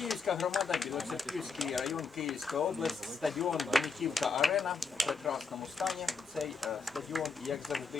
Білоцерківська громада, Білоцерківський район, Київська область, стадіон Доміківка Арена в прекрасному стані. Цей е, стадіон, як завжди.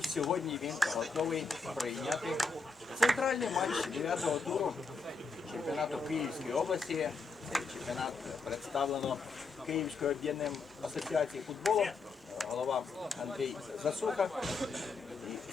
І сьогодні він готовий прийняти центральний матч 9-го туру чемпіонату Київської області. Цей чемпіонат представлено Київською об'єднанням асоціації футболу. Голова Андрій Засуха.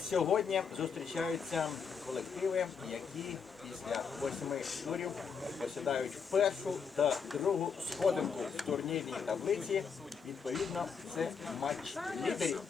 Сьогодні зустрічаються колективи, які після восьми турів посідають першу та другу сходинку в турнірній таблиці. Відповідно, це матч лідерів.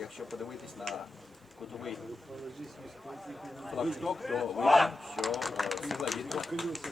Якщо подивитись на кутовий флагшток, то видно, що е, сила вітру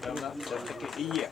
певна все ж таки і є.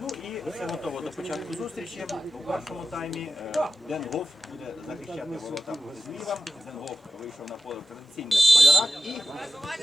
Ну і все готово до початку зустрічі. У першому таймі е, Ден Гоф буде захищати ворота зліва. Ден Гоф вийшов на поле в традиційних кольорах. І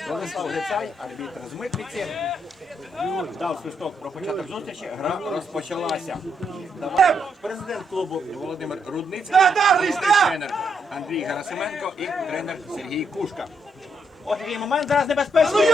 Владислав Грицай, арбітр з Митниці, дав свисток про початок зустрічі. Гра розпочалася. Давай. Президент клубу Володимир Рудницький, тренер Андрій Гарасименко і тренер Сергій Кушка. Ось такий момент зараз небезпечний.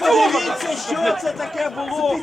Подивіться, що це таке було.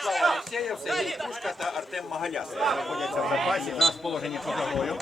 Кушка та Артем Магаляс знаходяться в запасі. Зараз положені поза грою.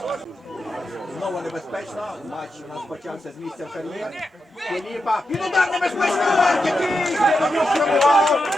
Знову небезпечно. Матч у нас почався з місця в кар'єр. Філіпа. Під удар небезпечний момент, який Філіпов пробував.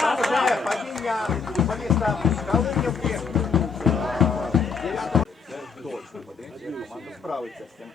Там вже падіння футболіста Калинівки. Дев'ятого. Точно. Подивіться, команда справиться з цим.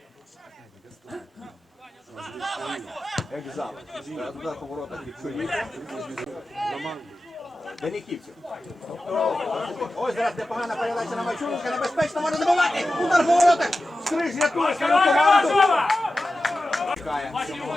Екзамен. Зараз воротах від Чоліка. Деніківців. Ось зараз непогана передача на Мачунка. Небезпечно може забивати. Удар по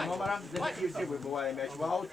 номера. Деніківців вибиває м'яч в аут.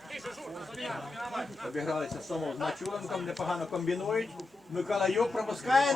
Обігралися Сомов з Мачуленком. Непогано комбінують. Микола Юк пропускає.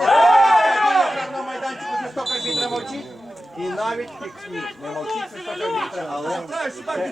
На майданчику свисток арбітра мовчить. І навіть фіксні. Не мовчіть свисток арбітра, але це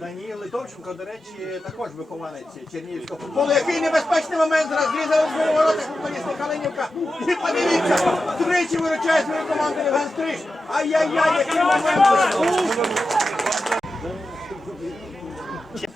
Даніїл Литовченко, до речі, також вихованець Чернігівського футболу. Який небезпечний момент зараз зрізали з ворота футболіста Калинівка. І подивіться, тричі виручає свою команду Євген Стриж. Ай-яй-яй, який момент.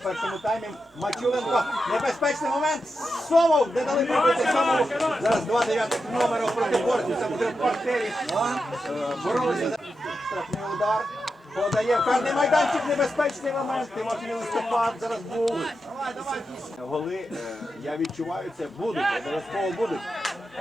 Першому таймі Мачуленко. Небезпечний момент. Сомов, де дали пробити Сомову. Зараз два дев'ятих номера проти борців. Це буде в партері. Е, Боролися штрафний удар. Подає карний майданчик, небезпечний момент. Тимофій листопад зараз був. Голи, е, я відчуваю, це будуть, обов'язково будуть.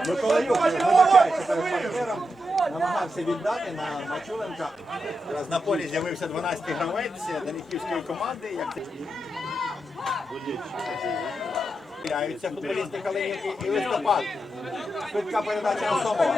Миколаюк вибачається перед партнером, намагався віддати на Мачуленка. Зараз на полі з'явився 12-й гравець Даніківської команди. Як це Теряються футболісти Калинівки і листопад. Швидка передача на Сомова.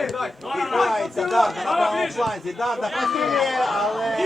Відбувається Дарда на правому фланзі. Дарда працює, але...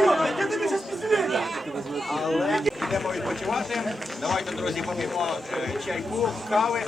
Але йдемо відпочивати. Давайте, друзі, поп'ємо е, чайку, кави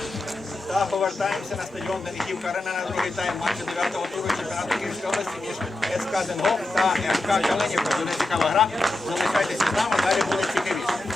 та повертаємося на стадіон Даниківка Арена на другий тайм матчу 9-го туру чемпіонату Київської області між СК Зенгов та МК Калинівка. Буде цікава гра. Залишайтеся з нами, далі буде цікавіше.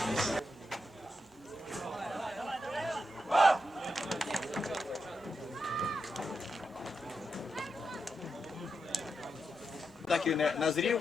Так і не назрів.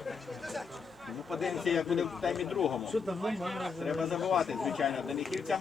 Ну, подивимося, як буде в таймі другому. Треба забувати, звичайно, Данихівця.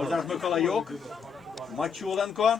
Ось зараз Миколайок, Мачуленко.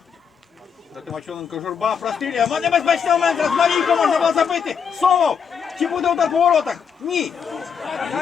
Проти Мачуленко журба, прострілює. Небезпечний момент, зараз Марійко можна було забити. Совов! Чи буде удар по воротах? Ні.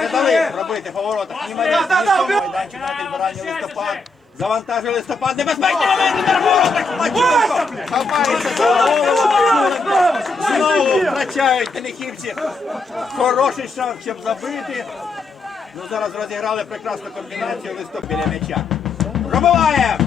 Не дали робити по воротах. Ні майданчик, ні Совов. Майданчик на підбирання листопад. Завантажує листопад. Небезпечний момент, удар по воротах. Мачуленко. Хапається за голову Мачуленко. Втрачають Денихівці. Хороший шанс, щоб забити. Ну зараз розіграли прекрасну комбінацію листок біля м'яча. Пробиває!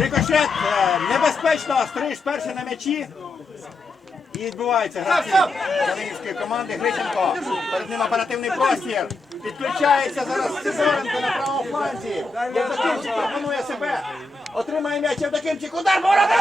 Рикошет е, небезпечно, стриж перший на м'ячі. І відбувається гравці Калинівської команди. Грищенко. Перед ним оперативний простір. Підключається зараз Сидоренко на правому фланзі. Євдокимчик пропонує себе. Отримає м'яч Євдокимчик. Удар борода!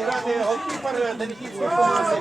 краще міг зараз зіграти голкіпер Деніківської команди.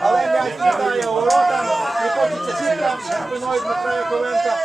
Але м'яч літає у ворота і хочеться сітка за спиною Дмитра Яковенка.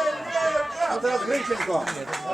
А зараз Грищенко.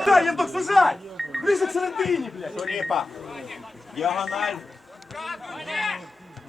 Дай, я так сужать! Ближе к середині, блядь! Туріпа. Діагональ.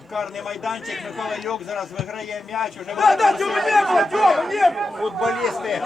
Карний майданчик. Микола Юк зараз виграє м'яч. Уже Да, да, Тёма, не было, Тёма, не было! футболісти.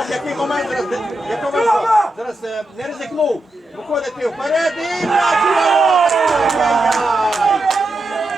Ось який момент зараз Яковенко зараз е, не ризикнув. Виходить вперед і м'яч у ворота!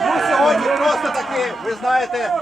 Ну сьогодні просто таки, ви знаєте,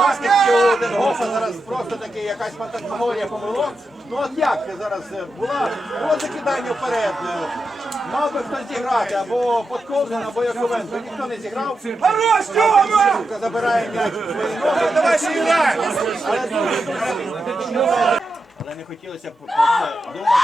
Захисті у Денгофа зараз просто таки якась фантасмагорія помилок. Ну от як зараз е, була, було закидання вперед. е, Мав би хтось зіграти, або Подковзин, або Яковенко. Ніхто не зіграв. Хорош! Шевченко забирає м'яч у свої ноги. Давай, сыграй! Але не хотілося б думати.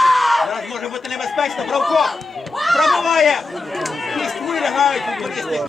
Зараз може бути небезпечно. Бравко пробиває. Кість вилягають футболісти.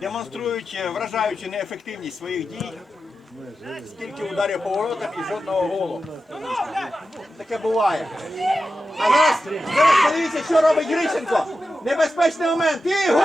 Демонструють вражаючи неефективність своїх дій. Скільки ударів по воротам і жодного голу. Таке буває. А зараз, зараз подивіться, що робить Грищенко. Небезпечний момент. І гол!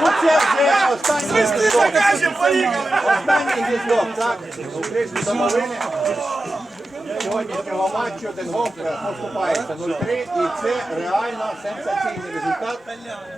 Ну це вже останній поїхали! Останній зв'язок, так, у кришні домовини. Сьогоднішнього матчу Денгоф поступається 0-3 і це реально сенсаційний результат.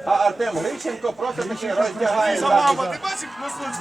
А Артем Грищенко просто таки роздягає захист ти бачиш,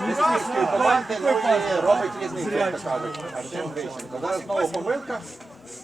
ми Міської команди, ну і робить різницю, як кажуть. Артем Грищенко. Зараз знову помилка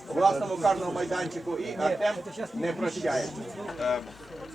у власному карному майданчику і Артем не прощає.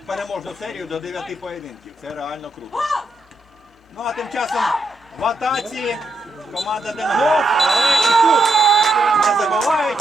Переможну серію до 9 поєдинків. Це реально круто. Ну а тим часом в атаці команда Денгоф, але і тут не забувають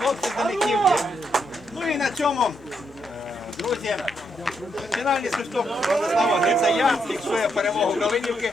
хлопці Даниківки. Ну і на цьому, е, друзі, фінальний свисток Владислава Грицая фіксує перемогу Калинівки.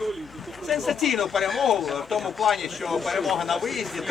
Сенсаційну перемогу в тому плані, що перемога на виїзді.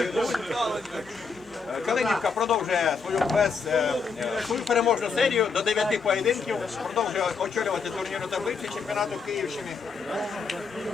Е, Калинівка продовжує свою без е, свою переможну серію до 9 поєдинків, продовжує очолювати турнірну таблицю чемпіонату Київщини.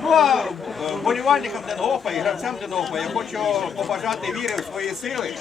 Ну а е, вболівальникам Денгофа і гравцям Денгофа я хочу побажати віри в свої сили,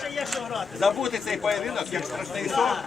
забути цей поєдинок як страшний сон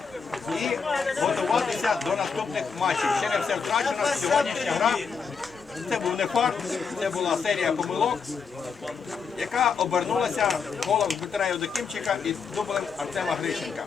і готуватися до наступних матчів. Ще не все втрачено. Сьогоднішня гра це був не факт, це була серія помилок, яка обернулася голом Дмитра Євдокимчика і дублем Артема Грищенка.